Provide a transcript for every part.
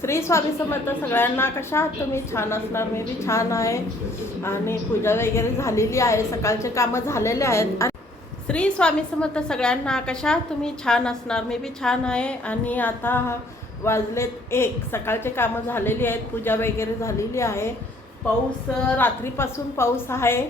श्री स्वामी समर्थ सगळ्यांना कशा आहात तुम्ही? छान असणार मी बी छान आहे. आणि पूजा वगैरे झालेली आहे सकाळचे कामं झालेले आहेत. आणि श्री स्वामी समर्थ सगळ्यांना कशा आहात तुम्ही? छान असणार मी बी छान आहे. आणि आता वाजलेत एक सकाळचे कामं झालेली आहेत पूजा वगैरे झालेली आहे. पाऊस रात्रीपासून पाऊस आहे.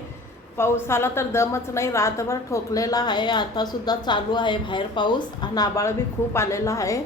पावसाला तर दमच नाही रातभर ठोकलेला आहे. आतासुद्धा चालू आहे बाहेर पाऊस आणि आबाळ बी खूप आलेला आहे.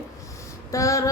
तर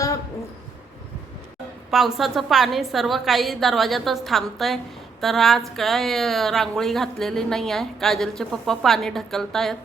पावसाचं पाणी सर्व काही दरवाज्यातच थांबतंय. तर आज काय रांगोळी घातलेली नाही आहे काजलचे पप्पा पाणी ढकलतायत.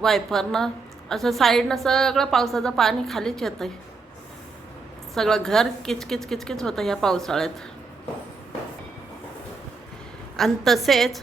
वायफरनं. असं साईडनं सगळं पावसाचं पाणी खालीच येतंय. सगळं घर किचकिच किचकिच होतं ह्या पावसाळ्यात. आणि तसेच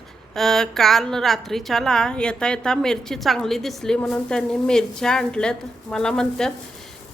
काल रात्रीच्याला येता येता मिरची चांगली दिसली म्हणून त्यांनी मिरच्या आणल्यात. मला म्हणतात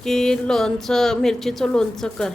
की लोणचं मिरचीचं लोणचं कर.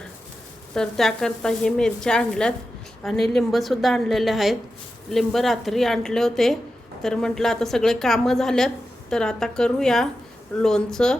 तर त्याकरता हे मिरच्या आणल्यात आणि लिंबसुद्धा आणलेले आहेत. लिंब रात्री आणले होते. तर म्हटलं आता सगळे कामं झाल्यात. तर आता करूया लोणचं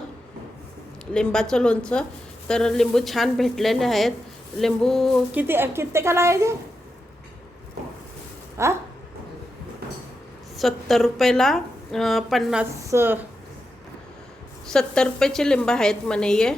लिंबाचं लोणचं. तर लिंबू छान भेटलेले आहेत. लिंबू किती कित्येकाला आहे ते आ? सत्तर रुपयाला पन्नास सत्तर रुपयाचे लिंब आहेत म्हणे ये.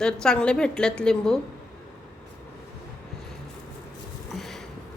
तर चांगले भेटलेत लिंबू.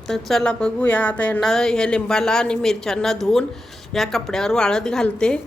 तर चला बघूया. आता यांना ह्या लिंबाला आणि मिरच्यांना धुवून या कपड्यावर वाळत घालते.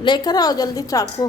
लेकर आहो जल्दी चाकू.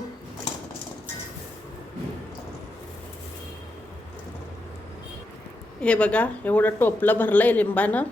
हे बघा एवढं टोपलं भरलं आहे लिंबानं.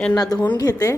यांना धुवून घेते.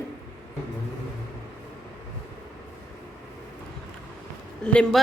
लिंब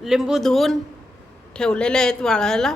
लिंबू धुवून ठेवलेले आहेत वाळायला.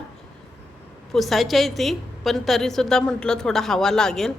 पुसायची आहे ती पण तरीसुद्धा म्हटलं थोडा हवा लागेल.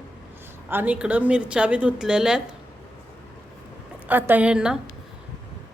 आणि इकडं मिरच्या बी धुतलेल्या आहेत. आता ह्यांना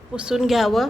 पुसून घ्यावं.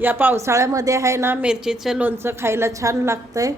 या पावसाळ्यामध्ये आहे ना मिरचीचे लोणचं खायला छान लागतं आहे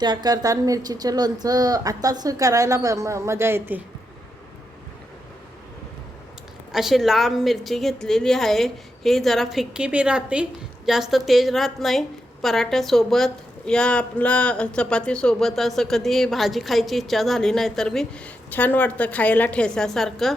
त्याकरता मिरचीचे लोणचं आताच करायला म- मजा येते. अशी लांब मिरची घेतलेली आहे. ही जरा फिक्की बी राहते. जास्त तेज राहत नाही. पराठ्यासोबत या आपला चपातीसोबत असं कधी भाजी खायची इच्छा झाली नाही तर बी छान वाटतं खायला ठेस्यासारखं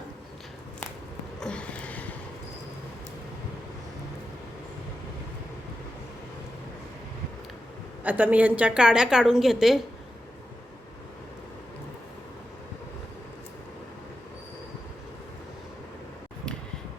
आता मी यांच्या काड्या काढून घेते.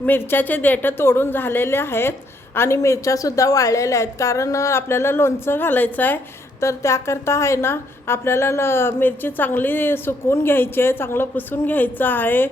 मिरच्याचे देठं तोडून झालेले आहेत आणि मिरच्यासुद्धा वाळलेल्या आहेत. कारण आपल्याला लोणचं घालायचं आहे तर त्याकरता आहे ना आपल्याला ल मिरची चांगली सुकवून घ्यायची आहे चांगलं पुसून घ्यायचं आहे.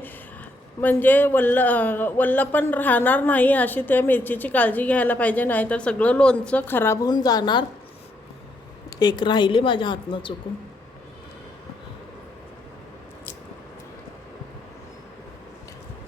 म्हणजे वल्ल वल्ल पण राहणार नाही अशी त्या मिरचीची काळजी घ्यायला पाहिजे नाही तर सगळं लोणचं खराब होऊन जाणार. एक राहिली माझ्या हातनं चुकून.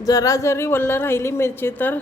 जरा जरी वल्ल राहिली मिरची तर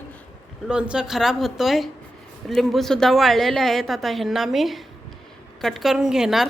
लोणचं खराब होतोय. लिंबूसुद्धा वाळलेले आहेत. आता ह्यांना मी कट करून घेणार.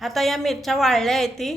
आता या मिरच्या वाळल्या आहेत ती.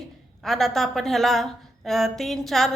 आणि आता आपण ह्याला तीन चार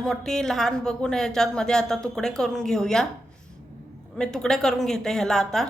मोठी लहान बघून याच्यातमध्ये आता तुकडे करून घेऊया. मी तुकडे करून घेते ह्याला आता.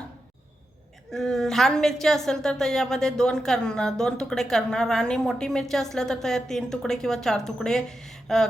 लहान मिरची असेल तर त्याच्यामध्ये दोन करणार दोन तुकडे करणार आणि मोठी मिरची असलं तर त्या तीन तुकडे किंवा चार तुकडे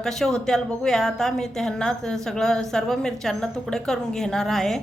कसे होतील बघूया. आता मी त्यांना सगळं सर्व मिरच्यांना तुकडे करून घेणार आहे.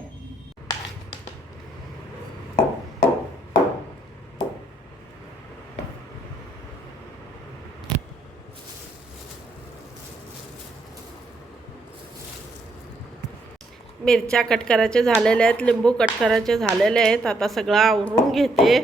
मिरच्या कट करायचे झालेल्या आहेत लिंबू कट करायचे झालेले आहेत. आता सगळं आवरून घेते.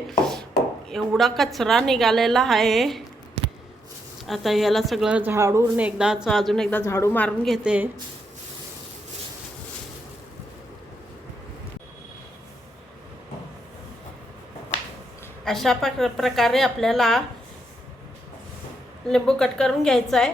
एवढा कचरा निघालेला आहे. आता याला सगळं झाडून एकदाच अजून एकदा झाडू मारून घेते. अशा प्रकारे आपल्याला लिंबू कट करून घ्यायचा आहे.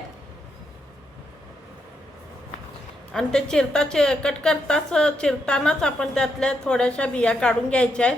आणि ते चिरता चि कट करताच चिरतानाच आपण त्यातल्या थोड्याशा बिया काढून घ्यायच्या आहेत.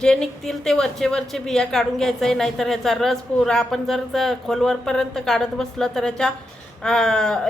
जे निघतील ते वरचे वरचे बिया काढून घ्यायचं आहे नाहीतर ह्याचा रस पुरा आपण जर खोलवरपर्यंत काढत बसलं तर ह्याच्या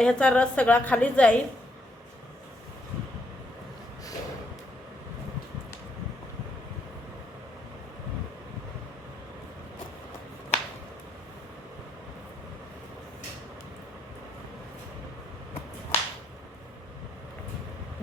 ह्याचा रस सगळा खाली जाईल.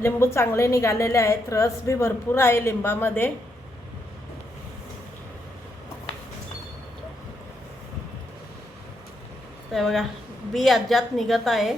लिंबू चांगले निघालेले आहेत रस बी भरपूर आहे लिंबामध्ये. ते बघा बी अज्जात निघत आहे.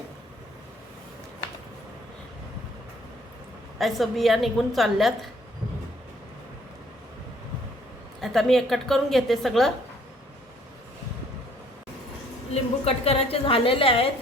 असं बिया निघून चालल्यात. आता मी एक कट करून घेते सगळं. लिंबू कट करायचे झालेले आहेत.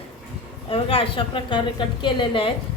बघा अशा प्रकारे कट केलेले आहेत.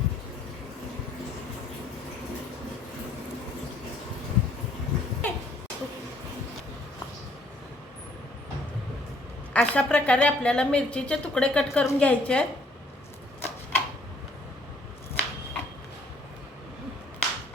अशा प्रकारे आपल्याला मिरचीचे तुकडे कट करून घ्यायचे आहेत.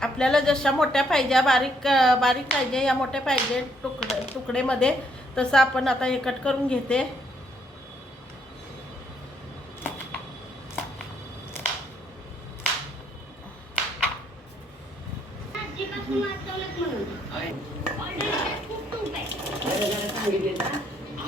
आपल्याला जशा मोठ्या पाहिजे बारीक बारीक पाहिजे या मोठ्या पाहिजे तुकडे तुकडेमध्ये तसं आपण आता हे कट करून घेते.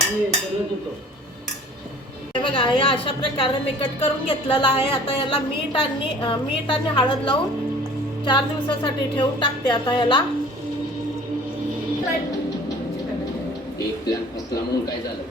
हे बघा हे अशा प्रकारे मी कट करून घेतलेलं आहे. आता याला मीठ आणि मीठ आणि हळद लावून चार दिवसासाठी ठेवून टाकते आता याला. एक प्लॅन फसला म्हणून काय झालं?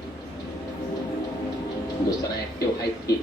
दुसरा ऍक्टिव्ह आहे की?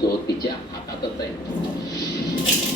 जो तिच्या हातातच आहे.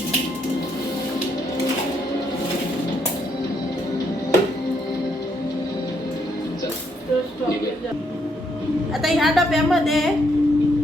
आता ह्या डब्यामध्ये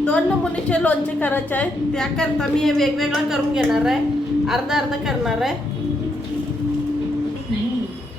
दोन नमुनीचे लोणचे करायचे आहे त्याकरता मी हे वेगवेगळं करून घेणार आहे. अर्धा अर्धा करणार आहे.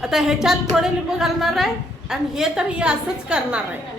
आता ह्याच्यात थोडे लिंबू घालणार आहे आणि हे तर हे असंच करणार आहे.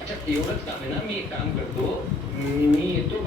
अच्छा एवढंच काम आहे ना मी एक काम करतो. मी मी येतो.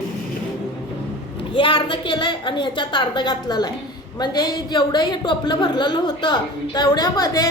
हे अर्ध केलंय आणि ह्याच्यात अर्ध घातलेलं आहे. म्हणजे जेवढं हे टोपलं भरलेलं होतं तेवढ्यामध्ये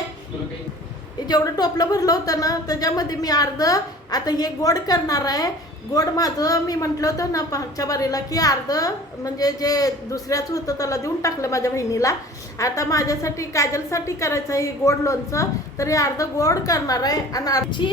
हे जेवढं टोपलं भरलं होतं ना त्याच्यामध्ये मी अर्ध आता हे गोड करणार आहे. गोड माझं मी म्हटलं होतं ना मागच्या बारीला की अर्ध म्हणजे जे दुसऱ्याच होतं त्याला देऊन टाकलं माझ्या बहिणीला. आता माझ्यासाठी काजलसाठी करायचं आहे हे गोड लोणचं तर हे अर्ध गोड करणार आहे. आणि आरची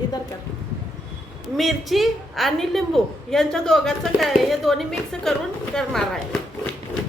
इधर कर. मिरची आणि लिंबू यांच्या दोघांचं काय हे दोन्ही मिक्स करून करणार आहे.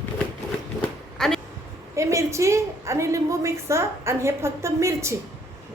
हे मिरची आणि लिंबू मिक्स आणि हे फक्त मिरची.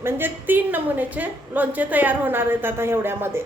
म्हणजे तीन नमुन्याचे लोणचे तयार होणार आहेत आता एवढ्यामध्ये.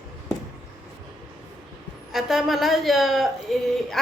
आता मला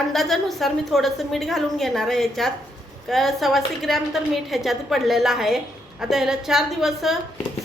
अंदाजानुसार मी थोडंसं मीठ घालून घेणार आहे ह्याच्यात सव्वाशे ग्रॅम तर मीठ ह्याच्यात पडलेलं आहे. आता ह्याला चार दिवस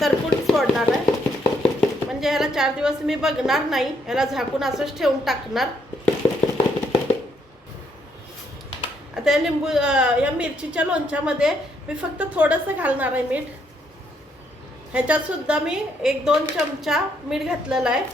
सरकून सोडणार आहे. म्हणजे ह्याला चार दिवस मी बघणार नाही. ह्याला झाकून असंच ठेवून टाकणार. आता या लिंबू या मिरचीच्या लोणच्यामध्ये मी फक्त थोडंसं घालणार आहे मीठ. ह्याच्यात सुद्धा मी एक दोन चमचा मीठ घातलेलं आहे.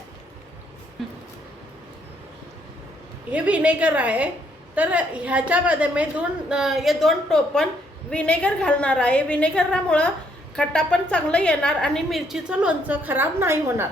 हे व्हिनेगर आहे. तर ह्याच्यामध्ये मी दोन हे दोन टोपण विनेगर घालणार आहे. विनेगरामुळं खट्टा पण चांगलं येणार आणि मिरचीचं लोणचं खराब नाही होणार.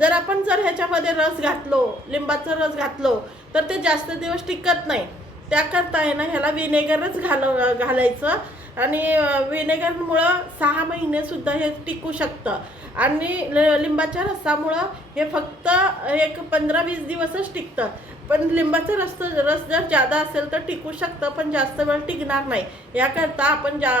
जर आपण जर ह्याच्यामध्ये रस घातलो लिंबाचा रस घातलो तर ते जास्त दिवस टिकत नाही. त्याकरता आहे ना ह्याला विनेगरच घाल घालायचं. आणि विनेगरमुळं सहा महिनेसुद्धा हे टिकू शकतं. आणि ल- लिंबाच्या रसामुळं हे फक्त एक पंधरा वीस दिवसच टिकतं. पण लिंबाचं रस रस जर जादा असेल तर टिकू शकतं पण जास्त वेळ टिकणार नाही. याकरता आपण जा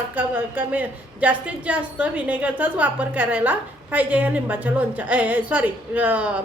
क- कमी जास्तीत जास्त व्हिनेगरचाच वापर करायला पाहिजे या लिंबाच्या लोणच्या सॉरी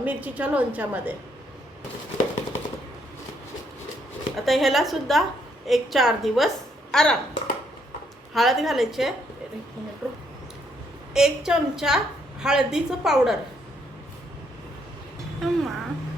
मिरचीच्या लोणच्यामध्ये. आता ह्याला सुद्धा एक चार दिवस आराम. हळद घालायचे एक चमचा हळदीचं पावडर.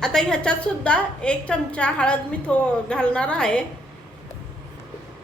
आता ह्याच्यात सुद्धा एक चमचा हळद मी थो घालणार आहे.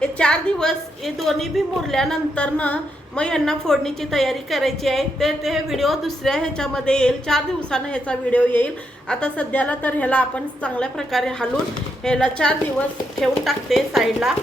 हे चार दिवस हे दोन्ही बी मुरल्यानंतर ना मग यांना फोडणीची तयारी करायची आहे. ते ते व्हिडिओ दुसऱ्या ह्याच्यामध्ये येईल. चार दिवसानं ह्याचा व्हिडिओ येईल. आता सध्याला तर ह्याला आपण चांगल्या प्रकारे हलवून ह्याला चार दिवस ठेवून टाकते साईडला.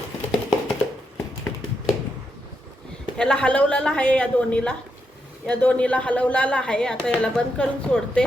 ह्याला हलवलेला आहे या दोन्हीला. या दोन्हीला हलवलेला आहे. आता याला बंद करून सोडते.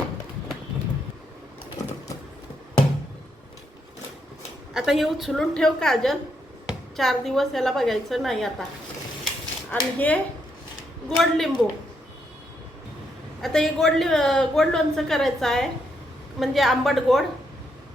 आता हे उचलून ठेव काजल. चार दिवस याला बघायचं नाही आता. आणि हे गोड लिंबू. आता हे गोड लि गोड लोणचं करायचं आहे. म्हणजे आंबट गोड.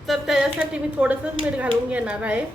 तर त्याच्यासाठी मी थोडंसंच मीठ घालून घेणार आहे.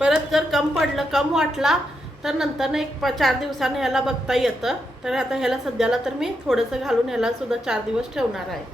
परत जर कम पडलं कम वाटला तर नंतर एक प चार दिवसानं ह्याला बघता येतं. तर आता ह्याला सध्याला तर मी थोडंसं घालून ह्याला सुद्धा चार दिवस ठेवणार आहे.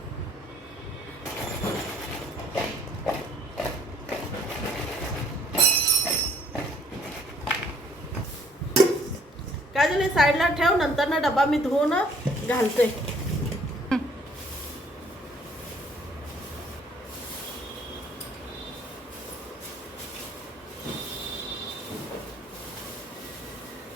काय झालं साईडला ठेव नंतर ना डबा मी धुवून घालते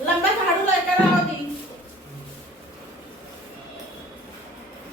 लंबा झाडू लाय करा आधी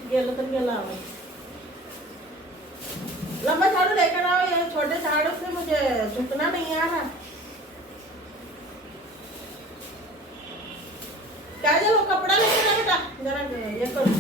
गेलं तर गेलं आवाज लंबा झाड़ू लेकर आओ ये छोटे झाड़ू से मुझे झुकना नहीं आ रहा काय झालं कपडा लेकर आ बेटा जरा ये करू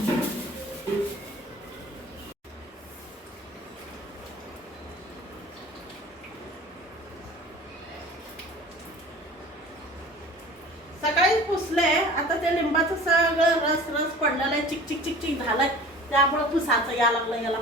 सकाळी पुसले आता ते लिंबाचं सगळं रस रस पडलेला आहे चिक चिक चिक चिक झालाय. त्यामुळं पुसाचं या लागलं याला